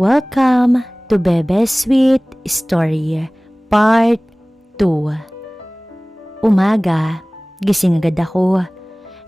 Welcome to Bebe's Sweet Story Part 2 Umaga, gising agad ako.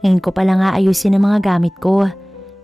Ngayon ko pala nga ayusin ang mga gamit ko.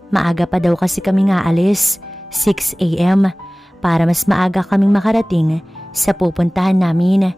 Maaga pa daw kasi kami nga alis, 6 a.m. para mas maaga kaming makarating sa pupuntahan namin.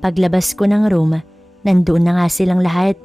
Paglabas ko ng room, nandoon na nga silang lahat.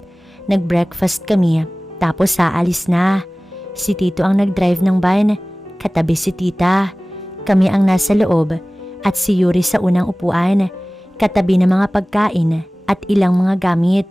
Nag-breakfast kami, tapos aalis na. Si Tito ang nag-drive ng van, katabi si Tita. Kami ang nasa loob at si Yuri sa unang upuan, katabi ng mga pagkain at ilang mga gamit.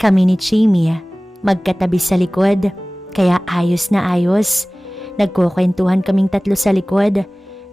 Kami ni Chimmy, magkatabi sa likod, kaya ayos na ayos. Nagkukwentuhan kaming tatlo sa likod.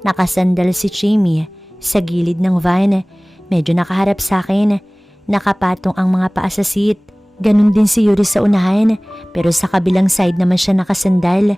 Nakasandal si Chimmy sa gilid ng van. Medyo nakaharap sa akin. Nakapatong ang mga paa sa seat. Ganon din si Yuri sa unahan pero sa kabilang side naman siya nakasandal.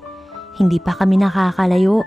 Hindi pa kami nakakalayo.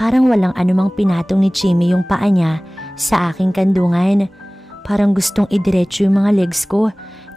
Parang walang anumang pinatong ni Chimmy yung paa niya sa aking kandungan. Parang gustong idiretso yung mga legs ko.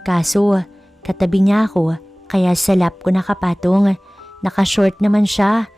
Kaso katabi niya ako kaya sa lap ko nakapatong. Nakashort naman siya.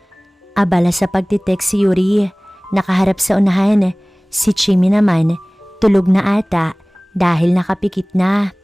Abala sa pagtitext si Yuri. Nakaharap sa unahan. Si Chimmy naman tulog na ata dahil nakapikit na.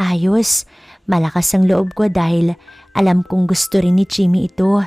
Ayos, malakas ang loob ko dahil alam kong gusto rin ni Chimmy ito.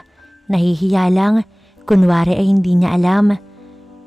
Nahihiya lang, kunwari ay hindi niya alam.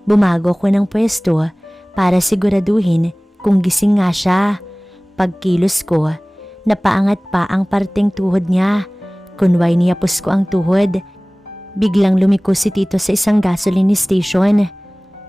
Bumago ko ng pwesto para siguraduhin kung gising nga siya. Pagkilos ko, napaangat pa ang parteng tuhod niya. Kunway niyapos ko ang tuhod. Biglang lumiko si Tito sa isang gasoline station.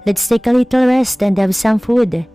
Let's take a little rest and have some food.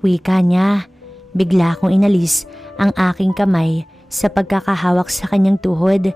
Wika niya. Bigla akong inalis ang aking kamay sa pagkakahawak sa kanyang tuhod.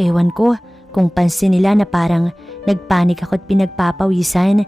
Ewan ko kung pansin nila na parang nagpanik ako at pinagpapawisan.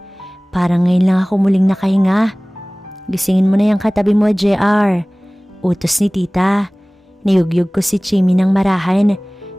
Parang ngayon lang ako muling nakahinga. Gisingin mo na yung katabi mo, JR. Utos ni tita. Niyugyug ko si Chimmy ng marahan.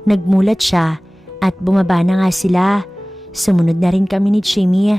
Nagmulat siya at bumaba na nga sila. Sumunod na rin kami ni Chimmy.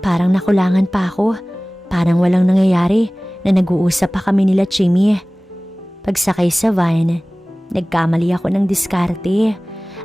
Parang nakulangan pa ako. Parang walang nangyayari na nag-uusap pa kami nila Chimmy. Pagsakay sa van, nagkamali ako ng diskarte.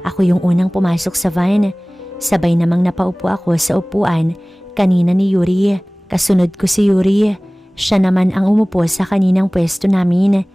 Ako yung unang pumasok sa van. Sabay namang napaupo ako sa upuan kanina ni Yuri. Kasunod ko si Yuri. Siya naman ang umupo sa kaninang pwesto namin.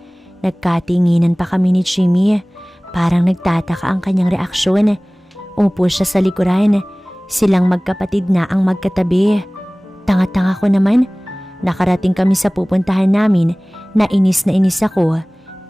Nagkatinginan pa kami ni Jimmy. Parang nagtataka ang kanyang reaksyon. Umupo siya sa likuran. Silang magkapatid na ang magkatabi. Tanga-tanga ko naman. Nakarating kami sa pupuntahan namin na inis na inis ako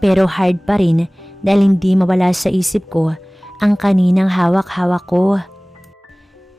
pero hard pa rin dahil hindi mawala sa isip ko ang kaninang hawak-hawak ko.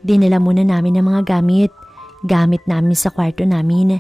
Dinala muna namin ang mga gamit. Gamit namin sa kwarto namin.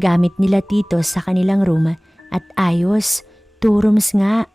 Gamit nila tito sa kanilang room at ayos. Two rooms nga.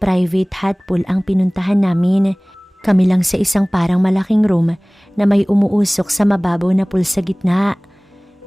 Private hot pool ang pinuntahan namin. Kami lang sa isang parang malaking room na may umuusok sa mababaw na pool sa gitna.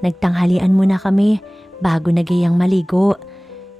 Nagtanghalian muna kami bago nagayang maligo.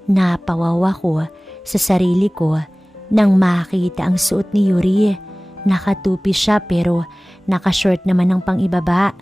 Napawawa ko sa sarili ko nang makita ang suot ni Yuri. Nakatupi siya pero nakashort naman ang pangibaba.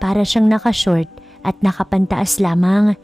Para siyang nakashort at nakapantaas lamang.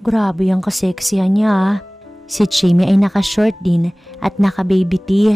Grabe ang kaseksihan niya. ah. Si Jimmy ay nakashort din at naka-baby tee.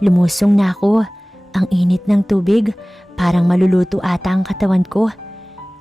Lumusong na ako. Ang init ng tubig, parang maluluto ata ang katawan ko.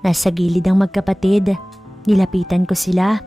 Nasa gilid ang magkapatid. Nilapitan ko sila.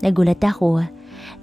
Nagulat ako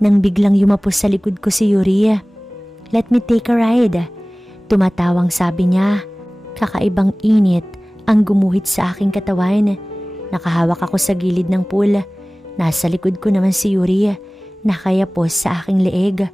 nang biglang yumapos sa likod ko si Yuri. Let me take a ride. Tumatawang sabi niya. Kakaibang init ang gumuhit sa aking katawan. Nakahawak ako sa gilid ng pool. Nasa likod ko naman si Yuri. Nakayapos sa aking leeg.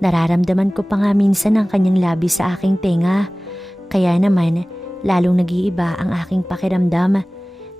Nararamdaman ko pa nga minsan ang kanyang labi sa aking tenga. Kaya naman, lalong nag-iiba ang aking pakiramdam.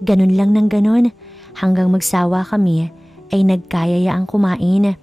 Ganun lang ng ganun hanggang magsawa kami ay nagkayaya ang kumain.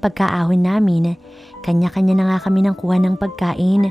Pagkaahon namin, kanya-kanya na nga kami ng kuha ng pagkain.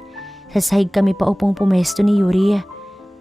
Sa sahig kami pa upong pumesto ni Yuri.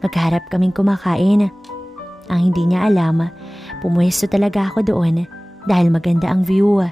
Magharap kaming kumakain. Ang hindi niya alam, pumwesto talaga ako doon dahil maganda ang view.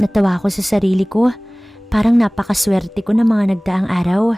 Natawa ako sa sarili ko. Parang napakaswerte ko ng mga nagdaang araw.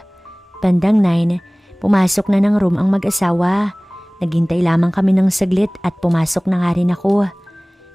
Bandang 9, pumasok na ng room ang mag-asawa. Naghintay lamang kami ng saglit at pumasok na nga rin ako.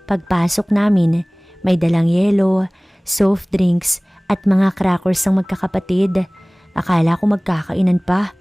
Pagpasok namin, may dalang yelo, soft drinks at mga crackers ang magkakapatid. Akala ko magkakainan pa.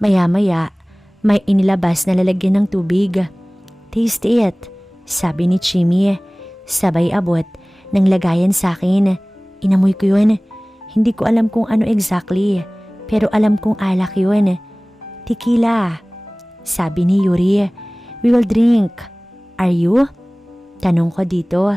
Maya-maya, May inilabas na lalagyan ng tubig. Taste it, sabi ni Chimmy. Sabay abot ng lagayan sa akin. Inamoy ko yun. Hindi ko alam kung ano exactly, pero alam kong alak yun. Tequila, sabi ni Yuri. We will drink. Are you? Tanong ko dito.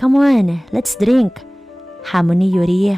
Come on, let's drink. Hamon ni Yuri.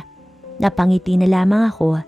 Napangiti na lamang ako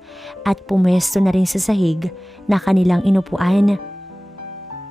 at pumwesto na rin sa sahig na kanilang inupuan.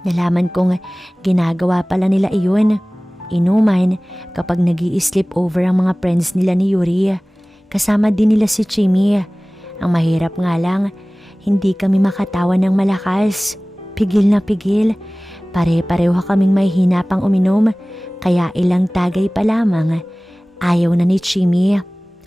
Nalaman kong ginagawa pala nila iyon. Inuman kapag nag sleep over ang mga friends nila ni Yuri. Kasama din nila si Chimmy. Ang mahirap nga lang, hindi kami makatawa ng malakas. Pigil na pigil. Pare-pareho kaming may hinapang uminom kaya ilang tagay pa lamang. Ayaw na ni Chimmy.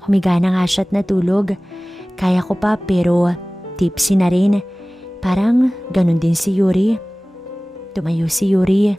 Humiga na nga siya at natulog. Kaya ko pa pero tipsy na rin. Parang ganun din si Yuri. Tumayo si Yuri.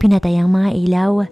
Pinatay ang mga ilaw.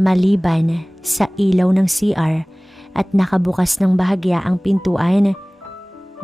Maliban sa ilaw ng CR at nakabukas ng bahagya ang pintuan.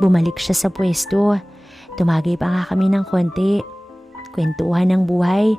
Bumalik siya sa pwesto. Tumagay pa nga kami ng konti. Kwentuhan ng buhay,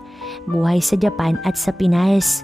buhay sa Japan at sa Pinas.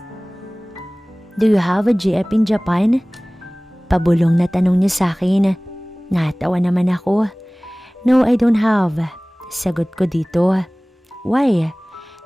Do you have a GF in Japan? Pabulong na tanong niya sa akin. Natawa naman ako. No, I don't have. Sagot ko dito. Why?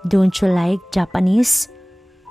Don't you like Japanese?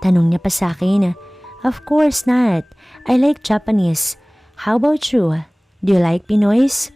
Tanong niya pa sa akin. Of course not. I like Japanese. How about you? Do you like Pinoys?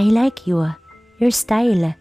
I like you. Your style.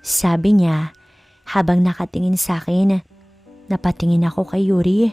Sabi niya habang nakatingin sa akin. Napatingin ako kay Yuri.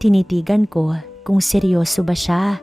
Tinitigan ko kung seryoso ba siya.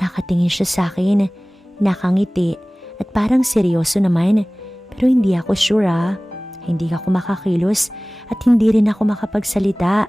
Nakatingin siya sa akin, nakangiti at parang seryoso naman pero hindi ako sure ah. Hindi ako makakilos at hindi rin ako makapagsalita.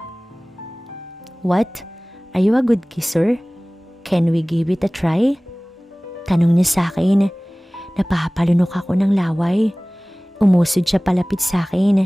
What? Are you a good kisser? Can we give it a try? Tanong niya sa akin. Napapalunok ako ng laway. Umusod siya palapit sa akin.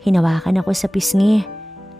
Hinawakan ako sa pisngi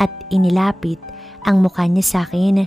at inilapit ang mukha niya sa akin.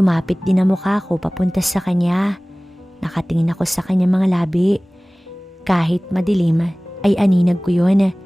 Lumapit din ang mukha ko papunta sa kanya. Nakatingin ako sa kanya mga labi. Kahit madilim ay aninag ko yun.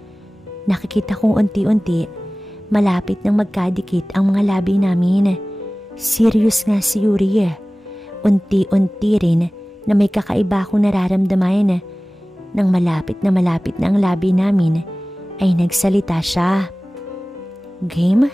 Nakikita kong unti-unti malapit nang magkadikit ang mga labi namin. Serious nga si Yuri. Unti-unti rin na may kakaiba akong nararamdaman. Nang malapit na malapit na ang labi namin ay nagsalita siya. Game?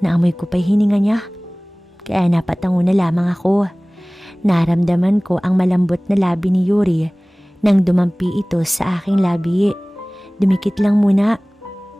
Naamoy ko pa'y hininga niya. Kaya napatango na lamang ako. Naramdaman ko ang malambot na labi ni Yuri nang dumampi ito sa aking labi. Dumikit lang muna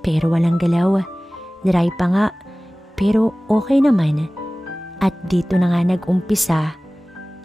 pero walang galaw. Dry pa nga pero okay naman. At dito na nga nag-umpisa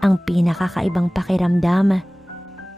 ang pinakakaibang pakiramdam.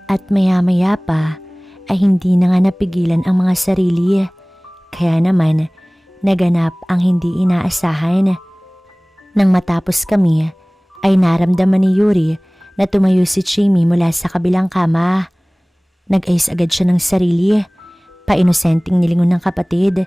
At maya-maya pa ay hindi na nga napigilan ang mga sarili. Kaya naman naganap ang hindi inaasahan. Nang matapos kami ay naramdaman ni Yuri na tumayo si Chimmy mula sa kabilang kama. Nag-ayos agad siya ng sarili. Painosenteng nilingon ng kapatid.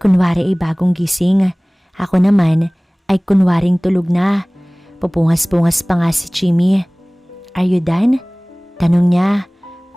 Kunwari ay bagong gising. Ako naman ay kunwaring tulog na. Pupungas-pungas pa nga si Chimmy. Are you done? Tanong niya.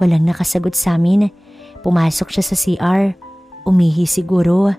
Walang nakasagot sa amin. Pumasok siya sa CR. Umihi siguro.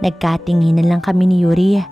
Nagkatinginan lang kami ni Yuri.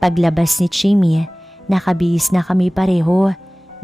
Paglabas ni Chimmy, nakabihis na kami pareho.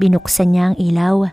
Binuksan niya ang ilaw.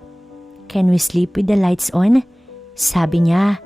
Can we sleep with the lights on? Sabi niya.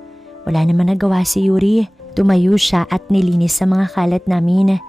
Wala naman nagawa si Yuri. Tumayo siya at nilinis sa mga kalat namin.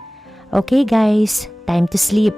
Okay guys, time to sleep.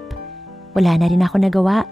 Wala na rin ako nagawa.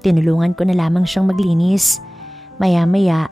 Tinulungan ko na lamang siyang maglinis. Maya-maya,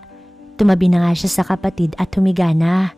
tumabi na nga siya sa kapatid at humiga na.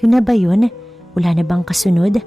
Yun na ba yun? Wala na bang kasunod?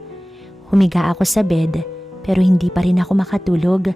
Humiga ako sa bed pero hindi pa rin ako makatulog.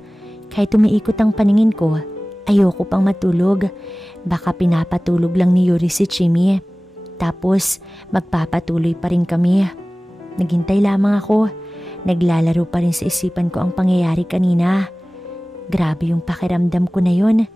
Kahit umiikot ang paningin ko, ayoko pang matulog. Baka pinapatulog lang ni Yuri si Chimmy. Tapos magpapatuloy pa rin kami. Naghintay lamang ako. Naglalaro pa rin sa isipan ko ang pangyayari kanina. Grabe yung pakiramdam ko na yon.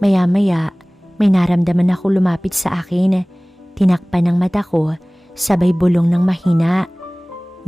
Maya-maya, may naramdaman ako lumapit sa akin. Tinakpan ng mata ko, sabay bulong ng mahina.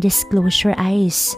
Just close your eyes.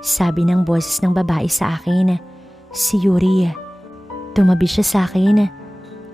Sabi ng boses ng babae sa akin, si Yuri. Tumabi siya sa akin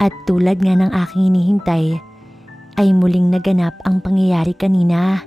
at tulad nga ng aking hinihintay ay muling naganap ang pangyayari kanina.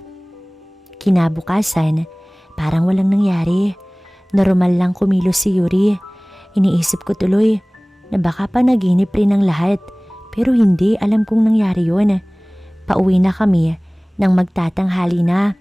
Kinabukasan, parang walang nangyari. Normal lang kumilos si Yuri. Iniisip ko tuloy na baka pa naginip rin ang lahat. Pero hindi, alam kong nangyari yun. Pauwi na kami nang magtatanghali na.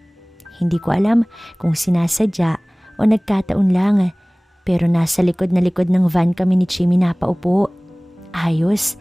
Hindi ko alam kung sinasadya o nagkataon lang. Pero nasa likod na likod ng van kami ni Chimmy napaupo. Ayos,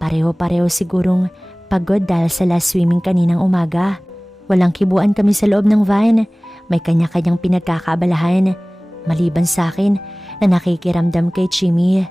pareho-pareho sigurong pagod dahil sa last swimming kaninang umaga. Walang kibuan kami sa loob ng van. May kanya-kanyang pinagkakaabalahan. Maliban sa akin na nakikiramdam kay Chimmy.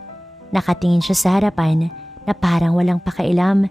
Nakatingin siya sa harapan na parang walang pakailam.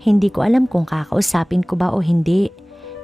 Hindi ko alam kung kakausapin ko ba o hindi.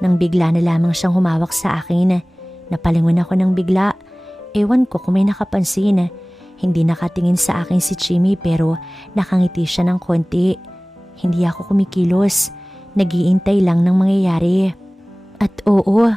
Nang bigla na lamang siyang humawak sa akin. Napalingon ako ng bigla. Ewan ko kung may nakapansin. Hindi nakatingin sa akin si Chimmy pero nakangiti siya ng konti. Hindi ako kumikilos. Nagiintay lang ng mangyayari. At oo,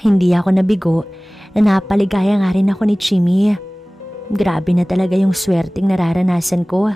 hindi ako nabigo na napaligaya nga rin ako ni Chimmy. Grabe na talaga yung swerteng nararanasan ko.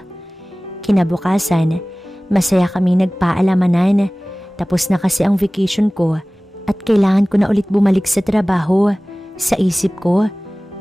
Kinabukasan, masaya kami nagpaalamanan. Tapos na kasi ang vacation ko at kailangan ko na ulit bumalik sa trabaho. Sa isip ko,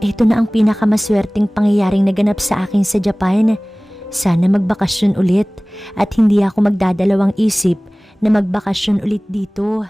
ito na ang pinakamaswerteng pangyayaring naganap sa akin sa Japan. Sana magbakasyon ulit at hindi ako magdadalawang isip na magbakasyon ulit dito.